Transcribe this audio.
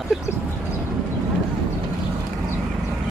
awesome.